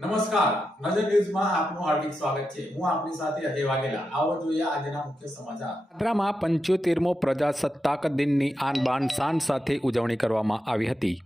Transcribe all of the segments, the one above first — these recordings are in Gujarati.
નમસ્કાર. નજર ન્યૂઝમાં આપનું હાર્દિક સ્વાગત છે. હું આપની સાથે અજય વાઘેલા. આવો જોઈએ આજના મુખ્ય સમાચાર. પાદરામાં પંચોતેરમો પ્રજાસત્તાક દિનની આન શાન સાથે ઉજવણી કરવામાં આવી હતી.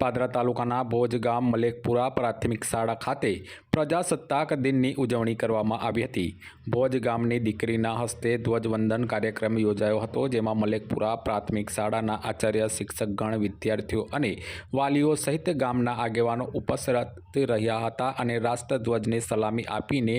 પાદરા તાલુકાના ભોજ ગામ મલેકપુરા પ્રાથમિક શાળા ખાતે પ્રજાસત્તાક દિનની ઉજવણી કરવામાં આવી હતી. ભોજ ગામની દીકરીના હસ્તે ધ્વજવંદન કાર્યક્રમ યોજાયો હતો, જેમાં મલેકપુરા પ્રાથમિક શાળાના આચાર્ય શિક્ષકગણ વિદ્યાર્થીઓ અને વાલીઓ સહિત ગામના આગેવાનો ઉપસ્થિત રહ્યા હતા અને રાષ્ટ્રધ્વજને સલામી આપીને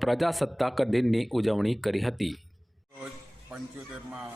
પ્રજાસત્તાક દિનની ઉજવણી કરી હતી. પંચોતેરમાં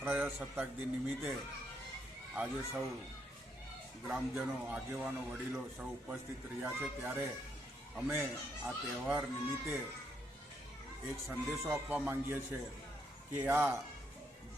પ્રજાસત્તાક દિન નિમિત્તે આજે સૌ ગ્રામજનો, આગેવાનો, વડીલો સૌ ઉપસ્થિત રહ્યા છે. ત્યારે અમે આ તહેવાર નિમિત્તે એક સંદેશો આપવા માંગીએ છીએ કે આ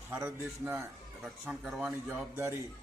ભારત દેશના રક્ષણ કરવાની જવાબદારી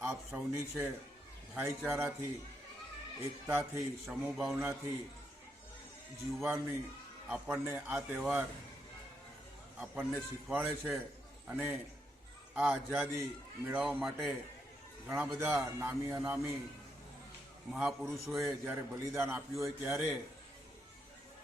આપ સૌની છે. ભાઈચારાથી, એકતાથી સમૂહ ભાવનાથી જીવવાની આપણને આ તહેવાર આપણને શીખવાડે છે અને આ આઝાદી મેળવવા માટે ઘણા બધા નામી અનામી મહાપુરુષોએ જ્યારે બલિદાન આપ્યું હોય ત્યારે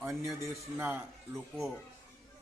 અન્ય દેશના લોકો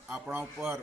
આપણા ઉપર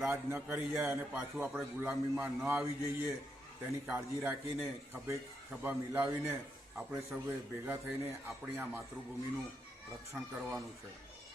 રાજ ન કરી જાય અને પાછું આપણે ગુલામીમાં ન આવી જઈએ, તેની કાળજી રાખીને, ખભે ખભા મિલાવીને આપણે સૌએ ભેગા થઈને આપણી આ માતૃભૂમિનું રક્ષણ કરવાનું છે.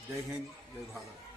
જય હિન્દ, જય ભારત.